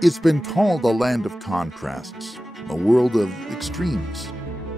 It's been called a land of contrasts, a world of extremes,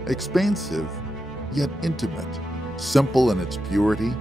expansive yet intimate, simple in its purity,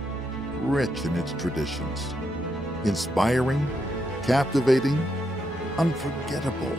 rich in its traditions, inspiring, captivating, unforgettable.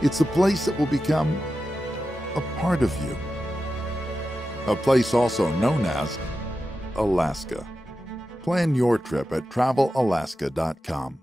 It's a place that will become a part of you. A place also known as Alaska. Plan your trip at travelalaska.com.